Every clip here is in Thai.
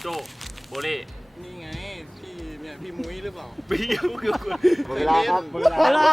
โจ้โบเล่นี่ไง พี่เนี่ยพี่มุ้ยหรือเปล่าพี่ยูคือคุณหมดเวลาครับเวลา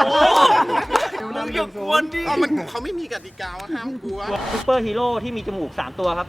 มึงอย่ากวนดิอ้าวมันเขาไม่มีกติกาว่าห้ามกลัวซูเปอร์ฮีโร่ที่มีจมูก 3 ตัวครับ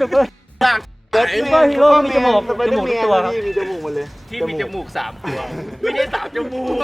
ซูเปอร์ต่างเกิดซูเปอร์ฮีโร่มีจมูกสไปจเดอมูกร์แมทุกนตัวครับพี่มีจมูกหมดเลย ที่มีจมูกสามตัว ไม่ได้สามจมูก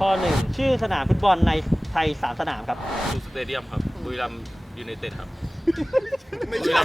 ข้อหนึ่งชื่อสนามฟุตบอลในไทย 3 สนามครับดูสเตเดียมครับบุรีรัมย์ยูไนเต็ดครับ ไม่ใช่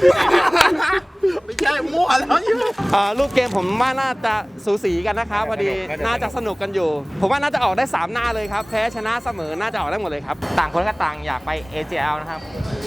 ไม่ใช่มั่วแล้วอยู่อ่ารูปเกมผมว่าน่าจะสูสีกันนะครับพอดีน่าจะสนุกกันอยู่ ผมว่าน่าจะออกได้ 3 หน้าเลยครับแพ้ชนะเสมอน่าจะออกได้หมดเลยครับ ต่างคนก็ต่างอยากไป AJL นะครับ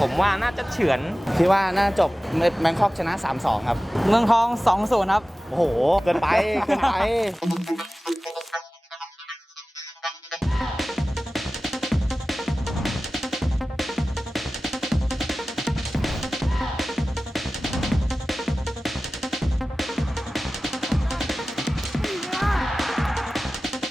ผมว่าน่าจะเฉือนคิดว่าน่าจบแบงคอกชนะ 3-2 ครับ เมืองทอง 2-0 ครับ โอ้โห เกินไป เกินไป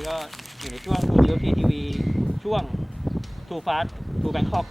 นี่ก็อยู่ในช่วงทูดิโอทีทีวีช่วงทูฟาสทูแบงคอก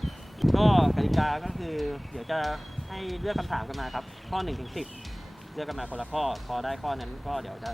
ก็กติกาก็คือ เดี๋ยวจะให้เลือกคำถามกันมาครับ ข้อ1นถึงสิเลือกกันมาคนละข้อ พอได้ข้อนั้นก็เดี๋ยวจะ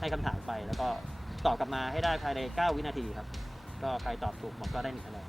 ให้คำถามไป แล้วก็ตอบกลับมาให้ได้ภายใน 9 วินาทีครับ ก็ใครตอบถูกหมดก็ได้หนึ่งคะแนน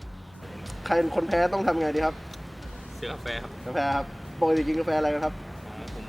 ใครเป็นคนแพ้ต้องทำไงดีครับเสือกาแฟครับกาแฟครับปกติกินกาแฟอะไรกันครับอ๋อผม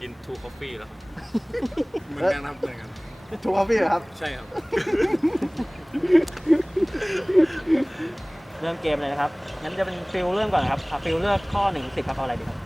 กินทูคอฟฟี่แล้วครับ เหมือนกันครับเหมือนกัน ทูคอฟฟี่ครับ ใช่ครับ เริ่มเกมเลยนะครับ งั้นจะเป็นฟิลเริ่มก่อนนะครับอะฟิลเลือกข้อ1นถึงสิครับเอาอะไรดีครับ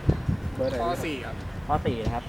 เบอร์ไหนข้อดี4ครับ ข้อ4นะครับ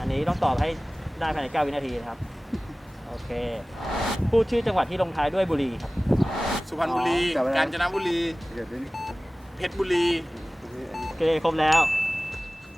อันนี้ต้องตอบให้ได้ภายใน 9 วินาทีนะครับ โอเค พูดชื่อจังหวัดที่ลงท้ายด้วยบุรีครับ สุพรรณบุรี อ๋อจำไว้นะกาญจนบุรี เดี๋ยวนี้เพชรบุรี โอเคครบแล้ว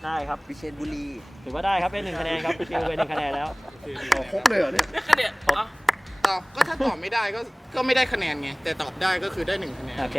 ได้ครับวิเชษบุรี ถือว่าได้ครับเป็นหนึ่งคะแนนครับฟิลเป็นหนึ่งคะแนนแล้ว ครบเลยเหรอเนี่ยได้คะแนนเอ้าตอบก็ถ้าตอบไม่ได้ก็ก็ไม่ได้คะแนนไง แต่ตอบได้ก็คือได้หนึ่งคะแนนโอเค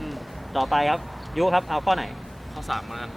อืมต่อไปครับยุครับเอาข้อไหน ข้อสามมาแล้ว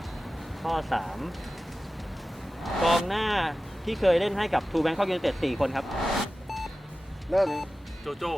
ข้อ 3 กองหน้าที่เคยเล่นให้กับทูแบงคอกยูไนเต็ด4คนครับ เริ่มโจโจ้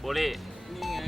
โบเล่นี่ไง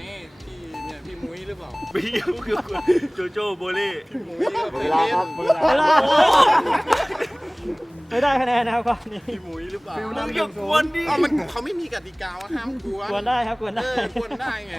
พี่เนี่ยพี่มุ้ยหรือเปล่าพี่ยูคือคุณโจโจ้โบเล่พี่มุ้ยก็หมดเคเวยลาเล่ครับนหมดเวลาเวลา ไม่ได้คะแนนนะครับข้อนี้พี่มุ้ยหรือเปล่ามึงอย่ากวนดิอ้าวมันเขาไม่มีกติกาว่าห้ามกลัวควรได้ครับควรเอได้อควรได้ไง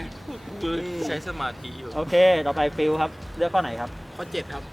คือใช้สมาธิอยู่โอเค ต่อไปฟิลครับ เลือกข้อไหนครับ ข้อเจ็ดครับ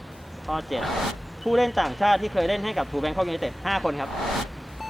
ข้อ 7 ผู้เล่นต่างชาติที่เคยเล่นให้กับทูแบงคอกยูไนเต็ด5คนครับ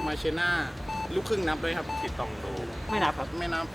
มาเชน่าลูกครึ่งนับเลยครับติดตองโดไม่นับครับ ไม่นับ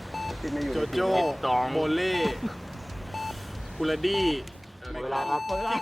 ติดไม่อยู่โจโจ้ติดตองโบเล่กุลดี้หมด เวลาครับหมดเวลา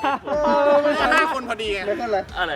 ห้าคนพอดีไงไม่ขึ้นเลยอะไร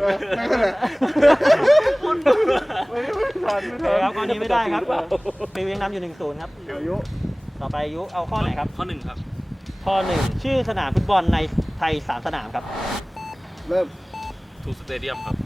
เออไม่ขึ้นเลยไม่ไม่ผ่านไม่โอเคผ่านครับข้อนี้ไม่ได้ครับฟิลยังนำอยู่1นศูนย์ครับอายุต่อไปยุเอาข้อไหนครับ ข้อหนึ่งครับ ข้อ1ชื่อสนามฟุตบอลในไทย3สนามครับ เริ่มทูสเตเดียมครับ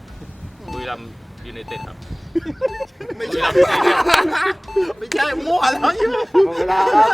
บุรีรัมย์ยูไนเต็ดครับ ไม่ใช่ไม่ใช่มั่วแล้วอยู่หมดเวลาครั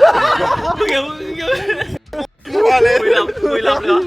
บมึงอย่ามึงอย่ามั่วเลยบุรีรัม ย์บุรีรัมย์เหรอ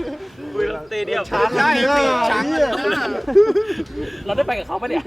บุรีรัมย์สเตเดียมช้างใช่หน้าสิช้างเหี้หยน้าเราได้ไปกับเขาปะเนี่ย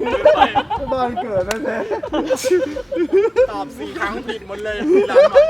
ไปบ้านเกิดนะแท้ตอบสี่ครั้งผิดหมดเลยบุรีรัมย์อะ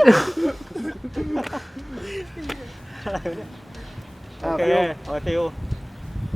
โอเคโอเคฟิล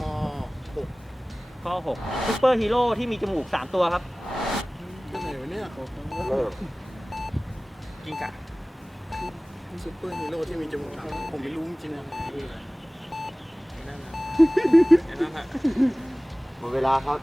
อ๋อหกข้อ6ซูเปอร์ฮีโร่ที่มีจมูก 3 ตัวครับที่ไหนวะเนี่ยเริ่มกิ้งก่า ซูเปอร์ฮีโร่ที่มีจมูกครับผมไม่รู้จริงๆอะไอ้นั่นน่ะไอ้นั่นน่ะหมดเวลาครับ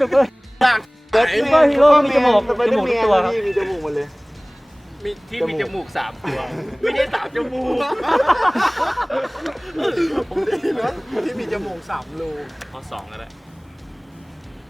ซูเปอร์ต่างเกิดซูเปอร์ฮีโร่มีจมูกสไปเดจอมูกร์แมทุกนตัวครับ พี่มีจมูกหมดเลย มีที่มีจมูกสามตัวไม่ได้สามจมูกผมได้ยินว่าที่มีจมูกสามรูข้อสองก็ได้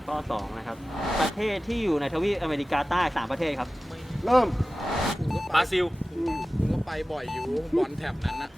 ข้อ2นะครับ ประเทศที่อยู่ในทวีปอเมริกาใต้3ประเทศครับ เริ่มกูก็บไปราซิลกูก็ ไปบ่อยอยู่บอลแถบนั้นนะ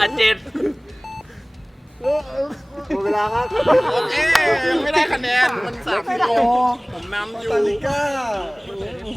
อันเจนหมดเวลาครับโอเคยังไม่ได้คะแนน มันสามกิโลผมนำอยู่ ตาลิก้า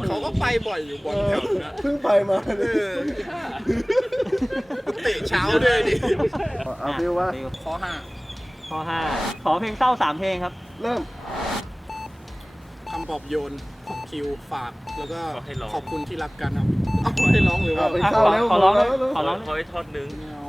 เขาก็ไปบ่อยอยู่บอลแถวนั้นเพิ่งไปมาเออเตะเช้าด้วยดิเอาฟิวว่าฟิวข้อห้าข้อห้าขอเพลงเศร้าสามเพลงครับ เริ่มคำปลอบโยนของ คิวฝากแล้วก็ขอให้ร้อง ขอบคุณที่รักกันครับเอาให้ร้องหรือว่าเอาไป อะเข้าขอแล้วขอร้องหมดแล้วขอร้องขอให้ทอดนึงไม่เอา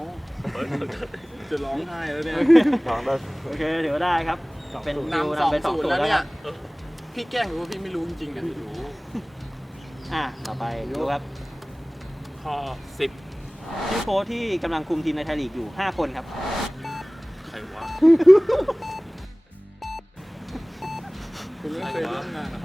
เปิดจะร้องไห้แล้วเนี่ยสองต่อโอเคถือว่าได้ครับ เป็นฟิวนำสองนำเป็นสองศูนย์ศูนแล้วย์แล้วเนี่คยรับพี่แกล้งหรือว่าพี่ไม่รู้จริงๆเนี่ยอะต่อไปดูครับข้อสิบชื่อโค้ชที่กำลังคุมทีมในไทยลีกอยู่ 5 คนครับ ใครวะคุณไม่เคยร่วมงานกับ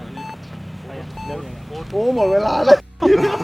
เขานี่โอ้หมดเวลาแล้วหมดเวลา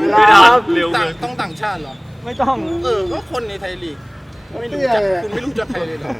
ไม่ได้ครับเร็วต่าเลงยต้องต่างชาติเหรอ ไม่ต้อง เออ ก็คนในไทยลีก ไม่รู้จักคุณไม่รู้จักใครเลยเหรอ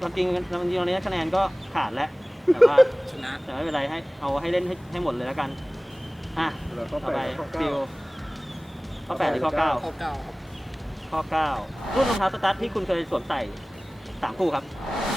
ความจริงความจริงตอนนี้คะแนนก็ขาดแล้วแต่ว่าชนะแต่ไม่เป็นไรให้เอาให้เล่นให้ให้หมดเลยแล้วกัน อะข้อต่อแปไปดข้อฟิเก้าวข้อแปดหรือข้อเก้าข้อเก้าครับข้อเก้ารุ่นรองเท้าสตั๊ดที่คุณเคยสวมใส่สามคู่ครับ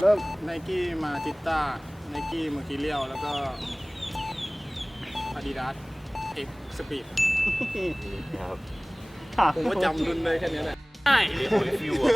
เริ่มไนกี้มาติต้าไนกี้เมอร์คิเรียลแล้วก็ อาดิดาสเอ็กสปีดครับผมก็จำรุ่นได้แค่นี้แหละใช่เลยโอ้ยฟิวอะ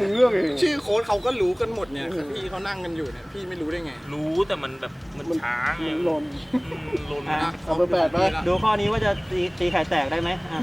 มึงเลือกเองชื่อโค้ดเขาก็รู้กันหมดเนี่ยพี่เขานั่งกันอยู่เนี่ยพี่ไม่รู้ได้ไงรู้แต่มันแบบมันช้าไงมันหล่นอืมลนอะอะเอาเบอร์แปดไป ดูข้อนี้ว่าจะตีตีไข่แตกได้ไหมอะ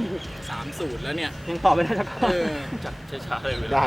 สามสูตรแล้วเนี่ยยังตอบไม่ได้สักข้อเออจัดช้าๆเลยเวลาได้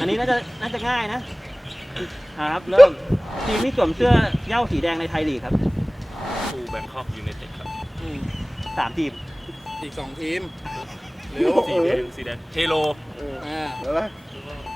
อันนี้น่าจะน่าจะง่ายนะอะครับเริ่มทีมที่สวมเสื้อเหย้าสีแดงในไทยลีกครับ ทูแบงคอกยูไนเต็ดครับอืมสามทีมอีกสองทีมเร็วสีแดงสีแดงเทโลเอออ่าเดี๋ยวนะ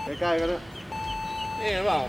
ใกล้ๆกันนะนี่หรือเปล่า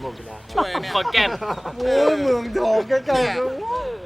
หมดเวลาช่วยเนี่ยคอนแก่นโอ้ยเมืองทองใกล้ๆกัน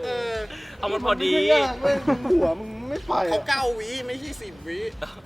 เออเอามันพอดีไม่ยากเว้ยหัวมึงไม่ไปเขาอะเก้าวิไม่ใช่สิบวิ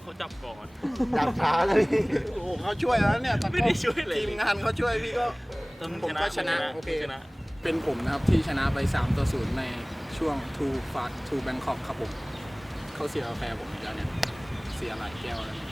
เขาจับก่อนจับช้าเลยโอ้โหเขาช่วยแล้วเนี่ยตอนไม่ได้ช่วยเลยทีมงานเขาช่วยพี่ก็ ผมก็ชนะโอเค ชนะ เป็นผมนะครับที่ชนะไป 3 ต่อ 0 ในช่วง Two Fast Two Bangkok ครับผมเขาเสียกาแฟผมอีกแล้วเนี่ย เสียหลายแก้วแล้วเนี่ย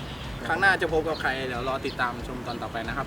ครั้งหน้าจะพบกับใคร เดี๋ยวรอติดตามชมตอนต่อไปนะครับ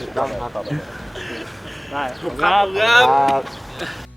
ถูกต้องครับต่อไปได้ถูกครับครับ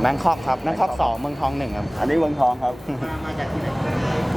แบงคอกครับแบงคอกสองเมืองทองหนึ่งครับ อันนี้เมืองทองครับ มาจากที่ไหน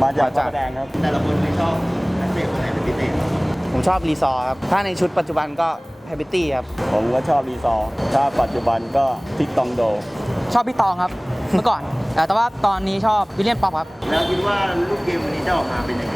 มาจากมาจากพระแดงครับ แต่ละคนไม่ชอบนักเตะคนไหนเป็นพิเศษผมชอบรีซอร์ครับ ถ้าในชุดปัจจุบันก็แฮบิตี้ครับ ผมก็ชอบรีซอร์ถ้าปัจจุบันก็ทิกตองโด ชอบพี่ตองครับ เมื่อก่อน แต่แต่ว่าตอนนี้ชอบวิลเลียนป๊อปครับ แล้วคิดว่าลูกเกมวันนี้จะออกมาเป็นยังไง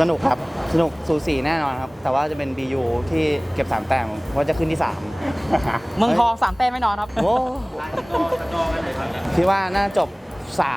สนุกครับ สนุกสูสีแน่นอนครับ แต่ว่าจะเป็น BU ที่เก็บ 3 แต้มว่าจะขึ้นที่ 3 เมืองทองสามแต้มไม่นอนครับ โอ้คิดว่าน่าจบ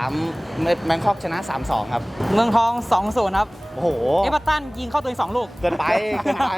3แบงคอกชนะ 3-2 ครับ เมืองทอง2อศูนย์ครับ โอ้โห เอเวอร์ตันยิงเข้าตัวเองสองลูก เกินไป เกินไป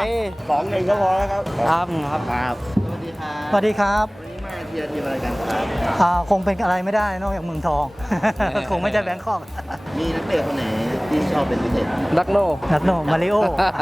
สองหนึ่งก็พอแล้วครับ ครับ ครับครับสวัสดีครับ สวัสดีครับวันนี้มา เชียร์ทีมอะไรกันครับ อ่าคงเป็นอะไรไม่ได้นอกจากเมืองทอง คงไม่ใช่แบงคอกมีนักเตะคนไหนที่ชอบเป็นพิเศษดักโนดักโนมาริโอ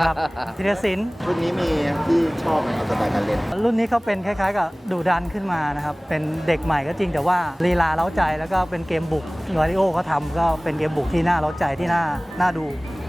ครับธีรศิลป์ รุ่นนี้มีที่ชอบไหมครับสไตล์การเล่น รุ่นนี้เขาเป็นคล้ายๆ กับดูดันขึ้นมานะครับ เป็นเด็กใหม่ก็จริงแต่ว่าลีลาเล้าใจแล้วก็เป็นเกมบุกมาริโอเขาทำก็เป็นเกมบุกที่น่าเล้าใจที่น่าน่าดู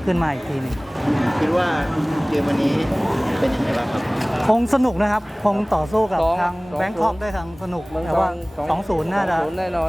ขึ้นมาอีกทีหนึงคิดว่าเกมวันนี้เป็นยังไงบ้างครับ คงสนุกนะครับ คงต่อสู้กับทางแบงคอกได้ทางสนุกแต่ว่า2-0น่าจะ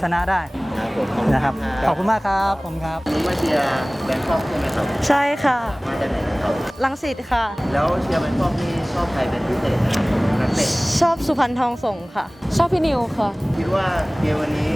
ชนะได้ครับผมขอบคุณนะครับ ขอบคุณมากครับผมครับวันนี้มาเชียร์แบงคอกใช่ไหมครับ ใช่ค่ะ มาจากไหนนะครับ ลังสิตค่ะ แล้วเชียร์แบงคอกนี่ชอบใครเป็นพิเศษนะครับนักเตะชอบสุพรรณทองส่งค่ะ ชอบพี่นิวค่ะคิดว่าเกมวันนี้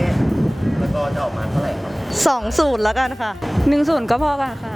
สกอร์จะออกมาเท่าไหร่ครับ2 0แล้วกันค่ะ 1 0ก็พอกันค่ะ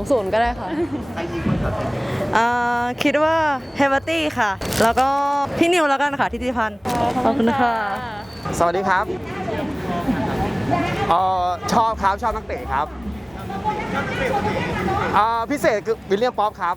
2 0 ก็ได้ค่ะ ใครยิงบ้างครับอ่า คิดว่าเฮเบอร์ตี้ค่ะ แล้วก็พี่นิวแล้วกันค่ะทิติพันธ์ขอบคุณค่ะ สวัสดีครับเอ่อชอบครับชอบนักเตะครับเอ่อพิเศษคือวิลเลียมป๊อปครับ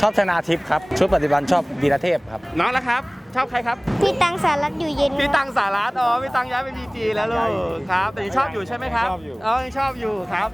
ชอบชนาทิพย์ครับ ชุดปัจจุบันชอบวีรเทพครับ น้องแล้วครับ ชอบใครครับ พี่ตังสารัตอยู่เย็นพี่ตังสารัตอ๋อพี่ตังย้ายไปพีจีแล้วลูกครับ แต่ยังชอบอยู่ใช่ไหมครับ ชอบอยู่ อ๋อยังชอบอยู่ครับ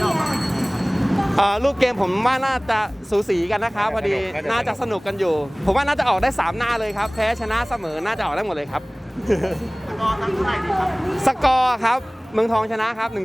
เอ่อ ลูกเกมผมว่าน่าจะสูสีกันนะครับพอดีน่าจะสนุกกันอยู่ ผมว่าน่าจะออกได้ 3 หน้าเลยครับ แพ้ชนะเสมอน่าจะออกได้หมดเลยครับสกอร์ครับ เมืองทองชนะครับ 1-0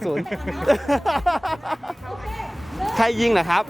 ใครยิงเหรอครับ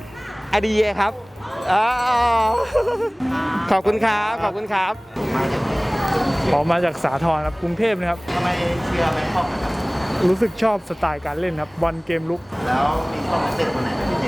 ไอดีเยครับอ๋อขอบคุณครับ ขอบคุณครับออกมาจากสาทรครับกรุงเทพนะครับทำไมเชียร์แบงคอกนะครับรู้สึกชอบสไตล์การเล่นครับบอลเกมลุก แล้วมีชอบนักเตะคนไหนเ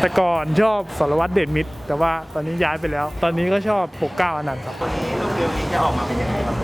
แต่ก่อนชอบสรวัตรเดชมิตร แต่ว่าตอนนี้ย้ายไปแล้ว ตอนนี้ก็ชอบปกเกล้าอนันต์ครับวันนี้ลูกเกมนี้จะออกมาเป็นยังไงครับ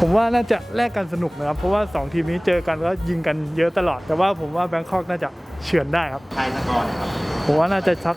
ผมว่าน่าจะแลกกันสนุกนะครับ เพราะว่า 2 ทีมนี้เจอกันก็ยิงกันเยอะตลอด แต่ว่าผมว่าแบงคอกน่าจะเฉือนได้ครับทายสกอร์หนะครับผมว่าน่าจะสัก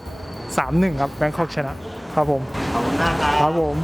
3-1ครับแบงคอกชนะครับผมขอบคุณมากครับครับผม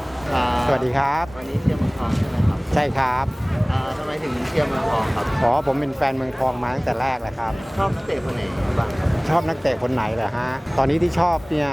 สวัสดีครับ วันนี้เชียร์เมืองทองใช่ไหมครับ ใช่ครับอ่าทำไมถึงเชียร์เมืองทองครับอ๋อผมเป็นแฟนเมืองทองมาตั้งแต่แรกเลยครับ ชอบนักเตะคนไหนบ้างครับ ชอบนักเตะคนไหนเหรอฮะ ตอนนี้ที่ชอบเนี่ย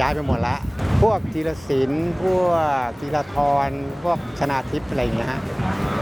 ย้ายไปหมดแล้วพวกธีรศิลป์พวกธีรทรพวกชนาทิพย์อะไรอย่างเงี้ยฮะ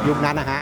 ยุคนั้นนะฮะ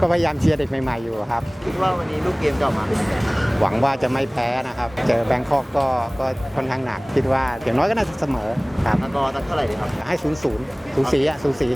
ก็พยายามเชียร์เด็กใหม่ๆอยู่ครับ คิดว่าวันนี้ลูกเกมจะออกมาเป็นยังไงครับหวังว่าจะไม่แพ้นะครับ เจอแบงคอกก็ก็ค่อนข้างหนัก คิดว่าอย่างน้อยก็น่าจะเสมอครับ สกอร์สักเท่าไหร่ดีครับ ให้ศูนย์ศูนย์สูสีอะสูสี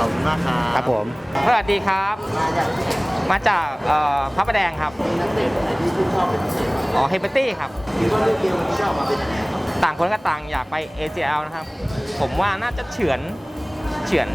ขอบคุณมากครับครับผม สวัสดีครับ มาจากมาจากเอ่อพระประแดงครับมีนักเตะคนไหนที่ชื่นชอบเป็นพิเศษบ้างอ๋อเฮเบตี้ครับ คิดว่าลูกเกมวันนี้จะออกมาเป็นยังไงครับต่างคนก็ต่างอยากไป ACL นะครับ ผมว่าน่าจะเฉือนเฉือน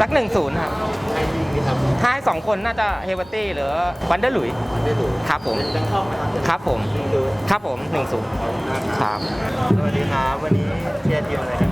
สักหนึ่งศูนย์ครับใครยิงดีครับถ้าให้สองคนน่าจะเฮเบตี้หรือวันเดอร์หลุยได้ดูครับผม เป็นแบงคอกนะครับครับผม ยิงดูครับผมหนึ่งศูนย์ขอบคุณมากครับ สวัสดีครับ วันนี้เชียร์ทีมอะไรกันครับ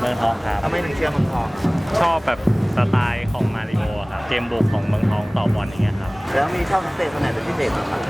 เมืองทองครับ ทำไมถึงเชียร์เมืองทองครับชอบแบบสไตล์ของมาริโอครับเกมบุกของเมืองทองต่อบอลอย่างเงี้ยครับ แล้วมีชอบนักเตะคนไหนเป็นพิเศษบ้างครับ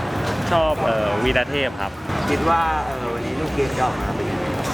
ชอบเอ่อวีรเทพครับ คิดว่าเออวันนี้ลูกเกมจะออกมาเป็นยังไงครับ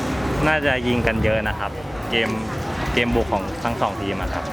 น่าจะยิงกันเยอะนะครับ เกมเกมบุกของทั้งสองทีมอะครับ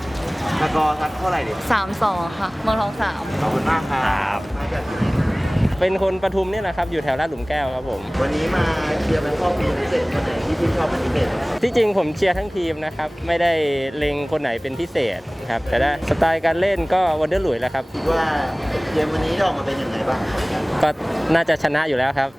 สกอร์สักเท่าไหร่ดีครับสามสองค่ะเมืองทองสามขอบคุณมากครัครับ บ มาจากที่ไหน เป็นคนปทุมนี่แหละครับ อยู่แถวลาดหลุมแก้วครับผม วันนี้มาเชียร์แบงคอกมีนักเตะคนไหนที่ชื่นชอบเป็นพิเศษไหมที่จริงผมเชียร์ทั้งทีมนะครับ ไม่ได้เล็งคนไหนเป็นพิเศษครับ แต่ถ้าสไตล์การเล่นก็วันเดอร์หลุยแหละครับ คิดว่าเกมวันนี้จะออกมาเป็นยังไงบ้างครับก็น่าจะชนะอยู่แล้วครับ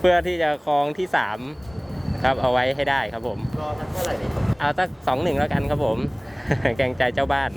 เพื่อที่จะครองที่3ครับเอาไว้ให้ได้ครับผม รอสักเท่าไหร่ดีครับเอาสักสองหนึ่งแล้วกันครับผม แกรงใจเจ้าบ้าน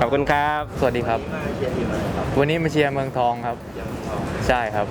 ขอบคุณครับ สวัสดีครับ มาเชียร์ทีมอะไรครับ วันนี้มาเชียร์เมืองทองครับ เชียร์เมืองทองใช่ครับ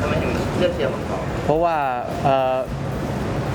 ทำไมถึงเลือกเชียร์เมืองทอง เพราะว่าเอ่อ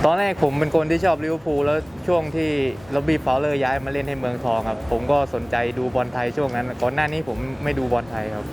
ตอนแรกผมเป็นคนที่ชอบลิเวอร์พูลแล้วช่วงที่ล็อบบี้ฟาวเลอร์ย้ายมาเล่นให้เมืองทองครับ ผมก็สนใจดูบอลไทยช่วงนั้น ก่อนหน้านี้ผมไม่ดูบอลไทยครับ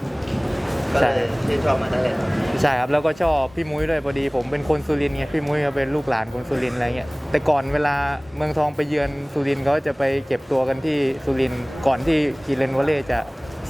ก็ใช่เลยชื่นชอบมาตั้งแต่ตอนนี้ใช่ครับแล้วก็ชอบพี่มุ้ยด้วยพอดี ผมเป็นคนสุรินทร์ไงพี่มุ้ยเขาเป็นลูกหลานคนสุรินทร์อะไรเงี้ยแต่ก่อนเวลาเมืองทองไปเยือนสุรินทร์เขาจะไปเก็บตัวกันที่สุรินทร์ก่อนที่กีเลนวอลเล่จะ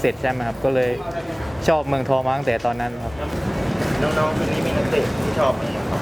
เสร็จใช่ไหมครับ ก็เลยชอบเมืองทองมาตั้งแต่ตอนนั้นครับ น้องๆคนนี้มีนักเตะที่ชอบไหมครับ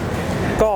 ก็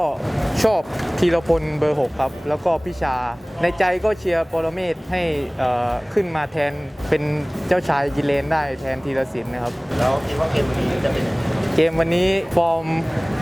ชอบธีรพลเบอร์6ครับ แล้วก็พิชา ในใจก็เชียร์ปรเมศให้เอ่อขึ้นมาแทนเป็นเจ้าชายกิเลนได้แทนธีรศิลป์นะครับ แล้วคิดว่าเกมวันนี้จะเป็นยังไงเกมวันนี้ฟอร์ม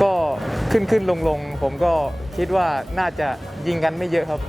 ก็ขึ้นขึ้นลงลงผมก็คิดว่าน่าจะยิงกันไม่เยอะครับ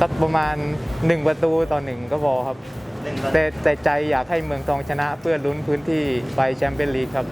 สักประมาณ 1 ประตูต่อหนึ่งก็พอครับหนึ่งต่อ แต่แต่ใจอยากให้เมืองทองชนะเพื่อลุ้นพื้นที่ไปแชมเปี้ยนลีกครับ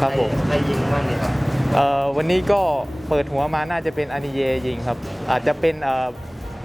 ครับผมใครยิงบ้างเนี่ยครับเอ่อวันนี้ก็เปิดหัวมาน่าจะเป็นอานิเยยิงครับ อาจจะเป็นเอ่อ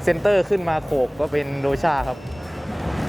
เซนเตอร์ขึ้นมาโขกก็เป็นโรชาครับ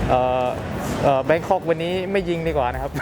เอ่อเอ่อแบงคอกวันนี้ไม่ยิงดีกว่านะครับ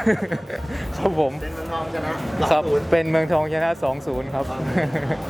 ครับผม เป็นเมืองทองชนะครับ2-0เป็นเมืองทองชนะ2-0ครับ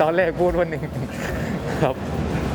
ตอนแรกพูดว่าหนึ่งครับ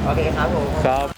โอเคครับผม ครับ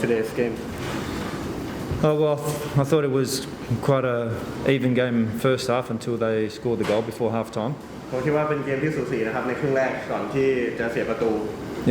today's game? Oh well, I thought it was quite a even game first half until they scored the goal before half time. ผมคิดว่าเป็นเกมที่สูสีนะครับในครึ่งแรกก่อนที่จะเสียประตู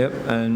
Yep, and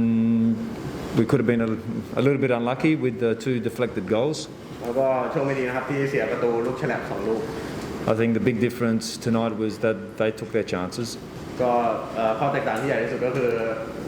we could have been a, a little bit unlucky with the two deflected goals. แล้วก็โชคไม่ดีนะครับที่เสียประตูลูกฉลับสองลูก I think the big difference tonight was that they took their chances. ก็เอ่อข้อแตกต่างที่ใหญ่ที่สุดก็คือ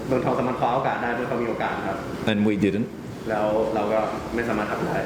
เมืองทองสามารถคว้าโอกาสได้เมื่อเขามีโอกาสครับ and we didn't. แล้วเราก็ไม่สามารถทำได้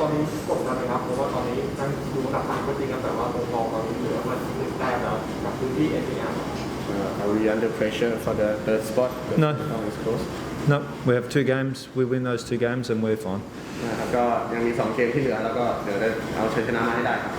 ตอนนี้กดดันไหมครับเพราะว่าตอนนี้ทั้งดูอันดับสามก็จริงครับแต่ว่าเมืองทองตอนนี้เหลือมาหนึ่งแต้มแล้วกับพื้นที่เอเชีย Uh, are we under pressure for the third spot? No. มืองทอง is close. No, we have two games. We win those two games and we're fine. นะครับก็ยังมี2เกมที่เหลือแล้วก็เดี๋ยวจะเอาชัยชนะมาให้ได้ครับ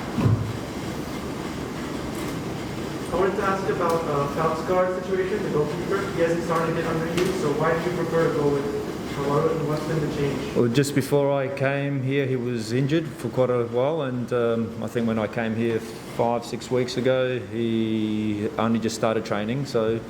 I wanted to ask about uh, Falsgaard's situation, the goalkeeper. He hasn't started it under you, so why did you prefer to go with Kamaru and what's been the change? Well, just before I came here, he was injured for quite a while, and um, I think when I came here five, six weeks ago, he only just started training. So,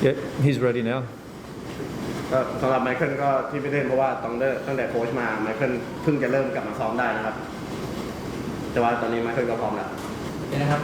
yeah, he's ready now. ก็สำหรับไมเคิลก็ที่ไม่เล่นเพราะว่าตั้งแต่ตั้งแต่โค้ชมาไมเคิลเพิ่งจะเริ่มกลับมาซ้อมได้นะครับ แต่ว่าตอนนี้ไมเคิลก็พร้อมแล้ว เดี๋ยวนะครับ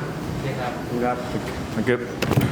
ครับครับขอบคุณกึ๊บ